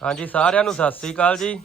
ਹਾਂਜੀ, ਸਾਰਿਆਂ ਨੂੰ ਸਤਿ ਸ੍ਰੀ ਅਕਾਲ ਜੀ।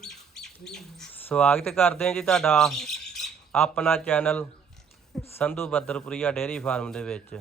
ਸਵਾਗਤ ਕਰਦੇ ਹਾਂ ਜੀ ਤੁਹਾਡਾ ਆਪਣਾ channel Sandhu Badarpuria dairy farm ਦੇ ਵਿੱਚ।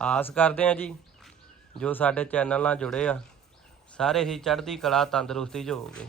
ਆਸ ਕਰਦੇ ਹਾਂ ਜੀ, ਜੋ ਸਾਡੇ ਚੈਨਲ ਨਾਲ ਜੁੜੇ ਆ, ਸਾਰੇ ਹੀ ਚੜ੍ਹਦੀ ਕਲਾ, ਤੰਦਰੁਸਤੀ 'ਚ ਹੋਵੋਗੇ।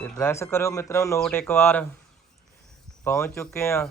ਤੇ ਡਰੈਸ ਕਰਿਓ ਮਿੱਤਰੋ ਨੋਟ ਇੱਕ ਵਾਰ, ਪਹੁੰਚ ਚੁੱਕੇ ਆ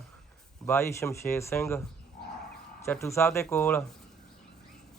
ਬਾਈ ਸ਼ਮਸ਼ੇਰ ਸਿੰਘ ਚੱਟੂ ਸਾਹਿਬ ਦੇ ਕੋਲ,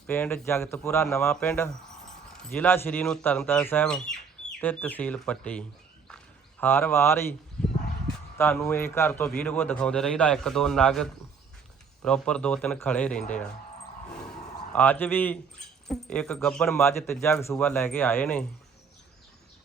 ਪਿੰਡ ਜਗਤਪੁਰਾ ਨਵਾਂ ਪਿੰਡ। ਜ਼ਿਲ੍ਹਾ ਸ਼੍ਰੀ ਨੂੰ ਤਰਨਤਾਰਨ ਸਾਹਿਬ ਤੇ ਤਹਿਸੀਲ ਪੱਟੀ। ਹਰ ਵਾਰ ਹੀ ਤੁਹਾਨੂੰ ਇਹ ਘਰ ਤੋਂ ਵੀਡੀਓ ਦਿਖਾਉਂਦੇ ਰਹੀਦਾ, ਇੱਕ ਦੋ ਨਗ ਪ੍ਰੋਪਰ ਦੋ ਤਿੰਨ ਖੜੇ ਰਹਿੰਦੇ ਆ। ਅੱਜ ਵੀ ਇੱਕ ਗੱਬਣ ਮੱਝ ਤੀਜਾ ਕਸੂਆ ਲੈ ਕੇ ਆਏ ਨੇ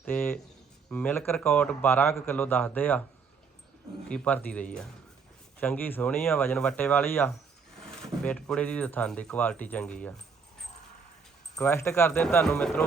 ਤੇ ਮਿਲਕ ਰਿਕਾਰਡ 12 ਕਿਲੋ ਦੱਸਦੇ ਆ ਕੀ ਭਰਦੀ ਰਹੀ ਆ। ਚੰਗੀ ਸੋਹਣੀ ਆ, ਵਜਨ ਵੱਟੇ ਵਾਲੀ ਆ। ਪੇਟਪੁੜੇ ਦੀ ਥਣ ਦੀ ਕੁਆਲਿਟੀ ਚੰਗੀ ਆ। ਰਿਕੁਐਸਟ ਕਰਦੇ ਤੁਹਾਨੂੰ ਮਿੱਤਰੋ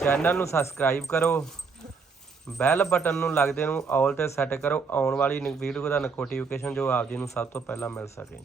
ਚੈਨਲ ਨੂੰ ਸਬਸਕ੍ਰਾਈਬ ਕਰੋ ਬੈਲ ਬਟਨ ਨੂੰ ਲੱਗਦੇ ਨੂੰ ਆਲ ਤੇ ਸੈੱਟ ਕਰੋ, ਆਉਣ ਵਾਲੀ ਵੀਡੀਓ ਦਾ ਨੋਟੀਫਿਕੇਸ਼ਨ ਜੋ ਆਪ ਜੀ ਨੂੰ ਸਭ ਤੋਂ ਪਹਿਲਾਂ ਮਿਲ ਸਕੇ।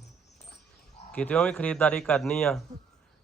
ਕਿਤੇੋਂ ਵੀ ਖਰੀਦਦਾਰੀ ਕਰਨੀ ਆ,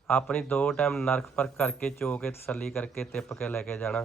ਆਪਣੀ ਦੋ ਟਾਈਮ ਨਰਖ ਪਰਖ ਕਰਕੇ ਚੋ ਕੇ, ਤਸੱਲੀ ਕਰਕੇ ਟਿੱਪ ਕੇ ਲੈ ਕੇ ਜਾਣਾ,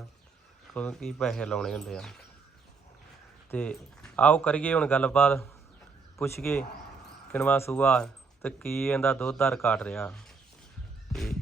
ਕਿਉਂਕਿ ਪੈਸੇ ਲਾਉਣੇ ਹੁੰਦੇ ਆ। ਤੇ ਆਓ ਕਰੀਏ ਹੁਣ ਗੱਲਬਾਤ, ਪੁੱਛੀਏ ਕਿਣਵਾ ਸੂਆ ਤੇ ਕੀ ਇਹਦਾ ਦੁੱਧ ਦਾ ਰਿਕਾਰਡ ਰਿਹਾ। ਤੇ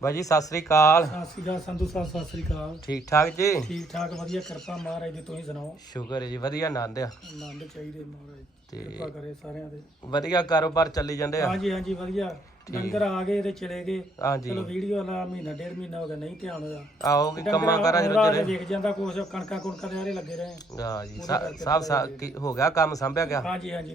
ਬਾਈ ਜੀ ਸਤਿ ਸ੍ਰੀ ਅਕਾਲ। ਸਤਿ ਸ਼੍ਰੀ ਅਕਾਲ ਸੰਧੂ ਸਾਹਿਬ ਸਤਿ ਸ਼੍ਰੀ ਅਕਾਲ। ਠੀਕ ਠਾਕ ਜੀ? ਠੀਕ ਠਾਕ ਵਧੀਆ ਕਿਰਪਾ ਮਹਾਰਾਜ ਦੀ ਤੁਸੀਂ ਸੁਣਾਓ? ਸ਼ੁਕਰ ਹੈ ਜੀ ਵਧੀਆ ਆਨੰਦ ਆ। ਆਨੰਦ ਚਾਹੀਦੇ ਮਹਾਰਾਜ ਤੇ ਕਿਰਪਾ ਕਰੇ ਸਾਰਿਆਂ ਦੇ। ਵਧੀਆ ਕਾਰੋਬਾਰ ਚੱਲੀ ਜਾਂਦੇ ਆ। ਹਾਂਜੀ ਹਾਂਜੀ ਵਧੀਆ। ਡੰਗਰ ਆ ਗਏ ਤੇ ਚਲੇ ਗਏ। ਹਾਂਜੀ। ਚਲੋ ਵੀਡੀਓ ਲਾ ਮਹੀਨਾ ਡੇਢ ਮਹੀਨਾ ਹੋ ਗਿਆ ਨਹੀਂ ਧਿਆਨ ਹੋਇਆ। ਆਓ ਵੀ ਕੰਮਾਂ ਕਰਾਂ ਰਾਤ ਜਿਹੜੇ ਵੇਖ ਜਾਂਦਾ ਕੁਛ ਕਣਕਾਂ ਕੁਣਕਾਂ ਦੇ ਆਰੇ ਲੱਗੇ ਰਹੇ। ਹਾਂ ਜੀ ਸਭ ਸਭ ਕੀ- ਹੋ ਗਿਆ ਕੰਮ ਸੰਭਿਆ ਗਿਆ? ਹਾਂਜੀ ਹਾਂਜੀ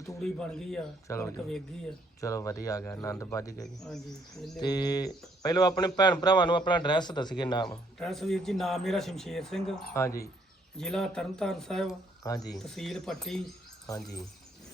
ਤੂੜੀ ਬਣ ਗਈ ਆ ਚਲੋ ਵੇਖ ਗਈ ਆ। ਚਲੋ ਵਧੀਆ ਆ ਗਿਆ ਆਨੰਦ ਵੱਜ ਗਿਆ ਜੀ। ਹਾਂਜੀ। ਤੇ ਪਹਿਲਾਂ ਆਪਣੇ ਭੈਣ ਭਰਾਵਾਂ ਨੂੰ ਆਪਣਾ ਐਡਰੈਸ ਦੱਸੀਏ ਨਾਮ। ਐਡਰੈਸ ਵੀਰ ਜੀ ਨਾਮ ਮੇਰਾ ਸ਼ਮਸ਼ੇਰ ਸਿੰਘ। ਹਾਂਜੀ। ਜ਼ਿਲ੍ਹਾ ਤਰਨਤਾਰਨ ਸਾਹਿਬ ਹਾਂਜੀ। ਤਹਿਸੀਲ ਪੱਟੀ। ਹਾਂਜੀ।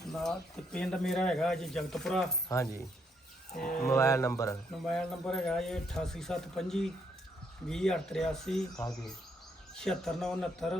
ਨਾਲ ਤੇ ਪਿੰਡ ਮੇਰਾ ਹੈਗਾ ਜੀ ਜਗਤਪੁਰਾ। ਹਾਂਜੀ। ਤੇ ਮੋਬਾਈਲ ਨੰਬਰ। ਮੋਬਾਈਲ ਨੰਬਰ ਹੈਗਾ ਇਹ 88725 20883 ਹਾਂਜੀ। 76969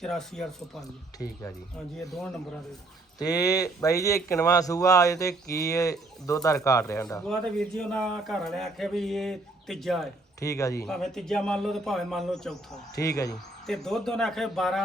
84805 ਠੀਕ ਹੈ ਜੀ। ਹਾਂਜੀ ਇਹ ਦੋਵਾਂ ਨੰਬਰਾਂ ਦੇ। ਤੇ ਬਾਈ ਜੀ ਕਿਨਵਾ ਸੂਆ ਇਹ ਤੇ ਕੀ ਇਹ ਦੁੱਧ ਦਾ ਰਿਕਾਰਡ ਰਿਹਾ ਦਾ? ਉਹ ਤੇ ਵੀਰ ਜੀ ਉਹਨਾਂ ਘਰ ਵਾਲੇ ਆਖਿਆ ਵੀ ਇਹ ਤੀਜਾ ਹੈ। ਠੀਕ ਹੈ ਜੀ। ਭਾਵੇਂ ਤੀਜਾ ਮੰਨ ਲਓ ਤੇ ਭਾਵੇਂ ਮੰਨ ਲਓ ਚੌਥਾ ਠੀਕ ਹੈ ਜੀ। ਤੇ ਦੁੱਧ ਉਹਨੇ ਆਖਿਆ 12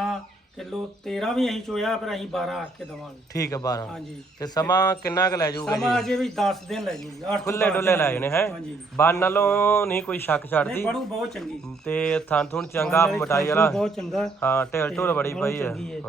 ਕਿਲੋ 13 ਵੀ ਅਸੀਂ ਚੋਇਆ ਫਿਰ ਅਸੀਂ 12 ਆ ਕੇ ਦਵਾਂਗੇ। ਠੀਕ ਹੈ 12 ਹਾਂਜੀ। ਤੇ ਸਮਾਂ ਕਿੰਨਾ ਕੁ ਲੈ ਜਾਊਗਾ ਸਮਾਂ ਜੀ? ਅਜੇ ਵੀ 10 ਦਿਨ ਲੈ ਜੂਗੀ 8 ਖੁੱਲੇ ਡੁੱਲੇ ਲੈ ਜਾਣੇ ਹੈ? ਹਾਂਜੀ। ਬੰਨ ਨਾਲੋਂ ਨਹੀਂ ਕੋਈ ਸ਼ੱਕ ਛੱਡਦੀ। ਬਣੂ ਬਹੁਤ ਚੰਗੀ। ਤੇ ਥਾਂ ਥੁਣ ਚੰਗਾ ਮਟਾਈ ਵਾਲਾ। ਬਹੁਤ ਚੰਗਾ। ਹਾਂ ਢੇਲ ਢੋਲ ਬੜੀ ਪਈ ਹੈ ਹੈ।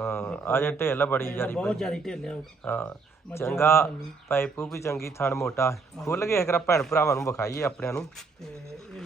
ਅਜੇ ਢੇਲ ਬੜੀ ਜਾਰੀ ਬਹੁਤ ਜ਼ਿਆਦਾ ਢੇਲਿਆ ਉਹ। ਹਾਂ ਚੰਗਾ ਪਾਈਪੂ ਵੀ ਚੰਗੀ ਥਣ ਮੋਟਾ। ਖੁੱਲ ਕੇ ਇੱਕ ਭੈਣ ਭਰਾਵਾਂ ਨੂੰ ਵਿਖਾਈਏ ਆਪਣਿਆਂ ਨੂੰ। ਤੇ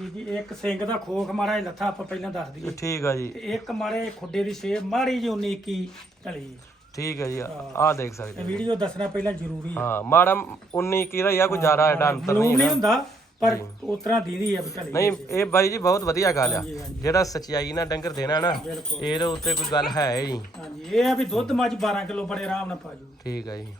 ਇਹ ਵੀ ਜੀ ਇੱਕ ਸਿੰਘ ਦਾ ਖੋਖ ਮਾਰਾ ਇਹ ਲੱਥਾ ਆਪਾਂ ਪਹਿਲਾਂ ਦੱਸ ਦਈਏ। ਠੀਕ ਆ ਜੀ। ਤੇ ਇੱਕ ਮਾਰੇ ਖੁੱਡੇ ਦੀ ਸ਼ੇਪ ਮਾੜੀ ਜਿਹੀ 19 21 ਢਲੀ ਠੀਕ ਹੈ ਜੀ ਆਹ ਦੇਖ ਸਕਦੇ ਇਹ ਹੋ। ਵੀਡੀਓ ਦੱਸਣਾ ਪਹਿਲਾਂ ਜ਼ਰੂਰੀ ਹੈ ਹਾਂ ਮਾੜਾ 19 ਕੀ ਦਾ ਹੀ ਆ ਕੋਈ ਜ਼ਿਆਦਾ ਐਡਾ ਅੰਤਰ ਨਹੀਂ ਨਹੀਂ ਹੁੰਦਾ ਪਰ ਉਤਰਾ ਦੀਦੀ ਹੈ ਢਲੀ ਨਹੀਂ ਇਹ ਬਾਈ ਜੀ ਬਹੁਤ ਵਧੀਆ ਗੱਲ ਆ। ਜਿਹੜਾ ਸਚਾਈ ਨਾਲ ਡੰਗਰ ਦੇਣਾ ਨਾ ਬਿਲਕੁਲ। ਇਹਦੇ ਉੱਤੇ ਕੋਈ ਗੱਲ ਹੈ ਹੀ ਨਹੀਂ। ਹਾਂਜੀ ਇਹ ਆ ਵੀ ਦੁੱਧ ਮੱਝ 12 ਕਿਲੋ ਬੜੇ ਆਰਾਮ ਨਾਲ ਪਾ ਜੂ। ਠੀਕ ਹੈ ਜੀ।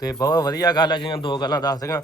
ਤੇ ਬਹੁਤ ਵਧੀਆ ਗੱਲ ਹੈ ਜਿਹੜੀਆਂ ਦੋ ਗੱਲਾਂ ਦੱਸ ਦਿਆਂ।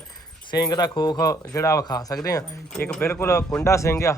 ਸਿੰਘ ਦਾ ਖੋਖ ਜਿਹੜਾ ਵਿਖਾ ਸਕਦੇ ਆ ਇੱਕ ਬਿਲਕੁਲ ਕੁੰਡਾ ਸਿੰਘ ਆ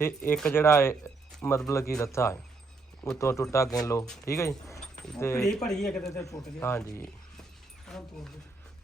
ਤੇ ਇੱਕ ਜਿਹੜਾ ਹੈ ਮਤਲਬ ਕੀ ਰੱਥਾ ਹੈ। ਉਤੋਂ ਟੁੱਟਾ ਗਿਣ ਠੀਕ ਹੈ ਜੀ? ਤੇ ਭੜੀ ਭੜੀ ਹੈ ਕਿਤੇ ਤੇ ਟੁੱਟ ਗਿਆ। ਹਾਂਜੀ।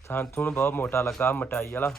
ਥਾਂ ਥੁਣ ਬਹੁਤ ਮੋਟਾ ਲੱਗਾ ਮਟਾਈ ਵਾਲਾ।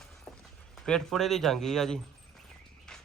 ਪੇਟ ਪੁੜੇ ਦੀ ਜੰਗੀ ਆ ਜੀ।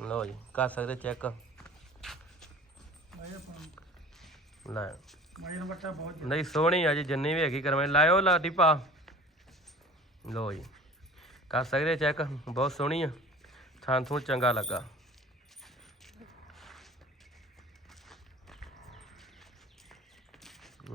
ਲਓ ਜੀ ਕਰ ਸਕਦੇ ਚੈੱਕ। ਲੈ। ਨਹੀਂ ਸੋਹਣੀ ਆ ਜੀ ਜਿੰਨੀ ਵੀ ਹੈਗੀ ਕਰਵੇਂ ਲਾਇਓ ਲਾਡੀ ਭਾ। ਲਓ ਜੀ। ਕਰ ਸਕਦੇ ਚੈੱਕ ਬਹੁਤ ਸੋਹਣੀ ਆ। ਥਾਂ ਥੂਣ ਚੰਗਾ ਲੱਗਾ।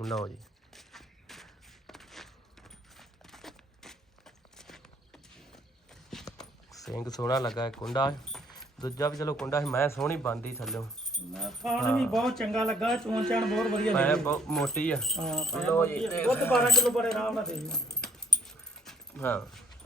ਲਓ ਜੀ। ਸਿੰਘ ਸੋਹਣਾ ਲੱਗਾ ਕੁੰਡਾ। ਦੂਜਾ ਵੀ ਚਲੋ ਕੁੰਡਾ ਮੈਂ ਸੋਹਣੀ ਬੰਦੀ ਥੱਲੇ। ਪਾਣ ਵੀ ਬਹੁਤ ਚੰਗਾ ਲੱਗਾ ਚੋਣ ਚਾਣ ਬਹੁਤ ਵਧੀਆ ਮੈਂ ਬਹੁਤ ਮੋਟੀ ਆ। ਹਾਂ ਲਓ ਜੀ ਦੁੱਧ 12 ਕਿਲੋ ਬੜੇ ਆਰਾਮ ਨਾਲ ਦੇ ਹਾਂ।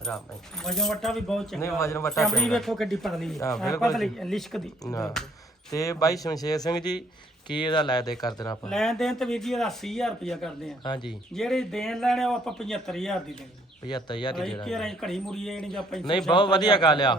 ਰਾਮ ਨਹੀਂ ਵਜਨ ਵੱਟਾ ਵੀ ਬਹੁਤ ਨਹੀਂ ਚੰਗਾ ਵਜਨ ਵਟਾ ਕਮਰੀ ਵੇਖੋ ਕਿੱਡੀ ਪਤਲੀ ਹੈ। ਹਾਂ, ਆਹ ਬਿਲਕੁਲ ਪਤਲੀ ਨਾ। ਤੇ ਬਾਈ ਸ਼ਮਸ਼ੇਰ ਸਿੰਘ ਜੀ ਕੀ ਇਹਦਾ ਲੈ ਦੇ ਕਰ ਦੇਣਾ ਆਪਾਂ? ਲੈਣ ਦੇਣ ਤੇ ਵੀਰ ਜੀ ਇਹਦਾ 80000 ਰੁਪਇਆ ਕਰਦੇ ਆ। ਹਾਂਜੀ। ਜਿਹੜੇ ਦੇਣ ਲੈਣੇ ਉਹ ਆਪਾਂ 75000 ਦੀ ਦੇਣੀ। 75000 ਦੀ ਇੱਕ ਜਿਹੜਾ ਰਾਂ ਘੜੀ ਮੁੜੀ ਇਹ ਨਹੀਂ ਜਾਂ 35 ਨਹੀਂ ਬਹੁਤ ਵਧੀਆ ਗੱਲ ਆ।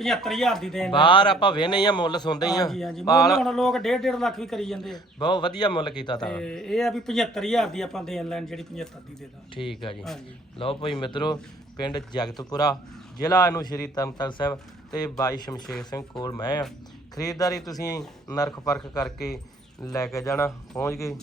75000 ਦੀ ਦੇਣ ਬਾਹਰ ਆਪਾਂ ਵੇਨੇ ਆ ਮੁੱਲ ਸੁਣਦੇ ਆ। ਹਾਂਜੀ ਹਾਂਜੀ। ਮੁੱਲ ਹੁਣ ਲੋਕ 1.5 1.5 ਲੱਖ ਵੀ ਕਰੀ ਜਾਂਦੇ ਆ। ਬਹੁਤ ਵਧੀਆ ਮੁੱਲ ਕੀਤਾ ਤਾਂ। ਤੇ ਇਹ ਆ ਵੀ 75000 ਦੀ ਆਪਾਂ ਦੇਣ ਲੈਣ ਜਿਹੜੀ 75 ਦੀ ਦੇ ਦਾਂ ਠੀਕ ਆ ਜੀ। ਹਾਂਜੀ। ਲਓ ਭਾਈ ਮਿੱਤਰੋ ਪਿੰਡ ਜਗਤਪੁਰਾ ਜ਼ਿਲ੍ਹਾ ਨੂੰ ਸ਼੍ਰੀ ਤਰਨਤਾਰਨ ਸਾਹਿਬ ਤੇ ਬਾਈ ਸ਼ਮਸ਼ੇਰ ਸਿੰਘ ਕੋਲ ਮੈਂ ਆ। ਖਰੀਦਦਾਰੀ ਤੁਸੀਂ ਨਰਖ ਪਰਖ ਕਰਕੇ ਲੈ ਕੇ ਜਾਣਾ ਪਹੁੰਚ ਗਏ।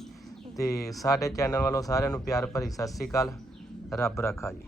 ਤੇ ਸਾਡੇ ਚੈਨਲ ਵੱਲੋਂ ਸਾਰਿਆਂ ਨੂੰ ਪਿਆਰ ਭਰੀ ਸਤਿ ਸ੍ਰੀ ਅਕਾਲ। ਰੱਬ ਰੱਖਾ ਜੀ।